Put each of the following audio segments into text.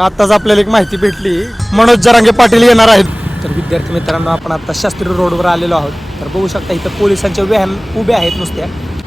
आताच आपल्याला एक माहिती भेटली. मनोज जरांगे पाटील येणार आहेत. तर विद्यार्थी मित्रांनो आपण आता शास्त्री रोडवर आलेलो आहोत. तर बघू शकता इथं पोलिसांच्या व्हॅन उभ्या आहेत नुसत्या.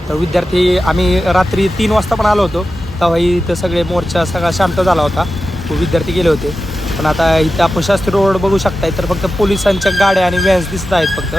तर विद्यार्थी आम्ही रात्री तीन वाजता पण आलो होतो. तेव्हा इथं सगळे मोर्चा सगळा शांत झाला होता. खूप विद्यार्थी गेले होते. पण आता इथं आपण शास्त्री रोड बघू शकताय तर फक्त पोलिसांच्या गाड्या आणि व्हॅन्स दिसत आहेत फक्त.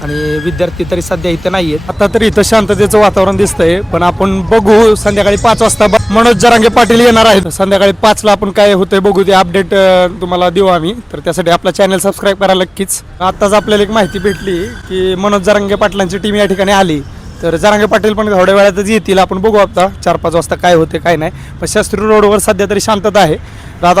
आणि विद्यार्थी तरी सध्या इथं नाही आहेत आता तरी इथं शांततेचं वातावरण दिसतंय पण आपण बघू संध्याकाळी पाच वाजता ब- मनोज जरांगे पाटील येणार आहेत. संध्याकाळी पाचला आपण काय होतंय बघू ते अपडेट तुम्हाला देऊ आम्ही. तर त्यासाठी आपला चॅनल सबस्क्राईब करा नक्कीच. आताच आपल्याला एक माहिती भेटली की मनोज जरांगे पाटलांची टीम या ठिकाणी आली. तर जरांगे पाटील पण थोड्या वेळातच येतील. आपण बघू आता चार पाच वाजता काय होते काय नाही. पण शास्त्री रोडवर सध्या तरी शांतता आहे. तर आता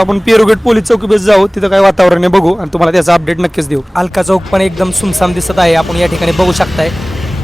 आपण पेरुगेट पोलीस चौकीबेस जाऊ. तिथं काय वातावरण आहे बघू आणि तुम्हाला त्याचा अपडेट नक्कीच देऊ. अलका चौक पण एकदम सुनसान दिसत आहे. आपण या ठिकाणी बघू शकताय.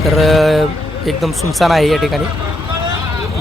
तर एकदम सुनसान आहे या ठिकाणी.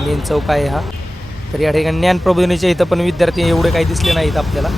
मेन चौक आहे हा. तर या ठिकाणी ज्ञान प्रबोधिनीच्या इथं पण विद्यार्थी एवढे काही दिसले नाहीत आपल्याला.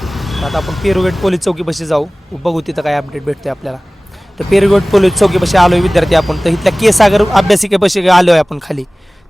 आता आपण पेरुगेट पोलीस चौकीपाशी जाऊ. बघू तिथं काय अपडेट भेटते आपल्याला. तर पेरुगेट पोलीस चौकीपाशी आलोय विद्यार्थी आपण. तर इथल्या केसागर अभ्यासिकेपाशी आलो आहे आपण खाली.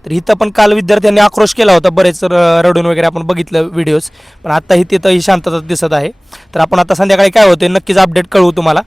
तर इथं पण काल विद्यार्थ्यांनी आक्रोश केला होता बरेच रडून वगैरे आपण बघितलं व्हिडिओज पण आत्ताही ही तिथं ही शांतता दिसत आहे. तर आपण आता संध्याकाळी काय होते नक्कीच अपडेट कळवू तुम्हाला.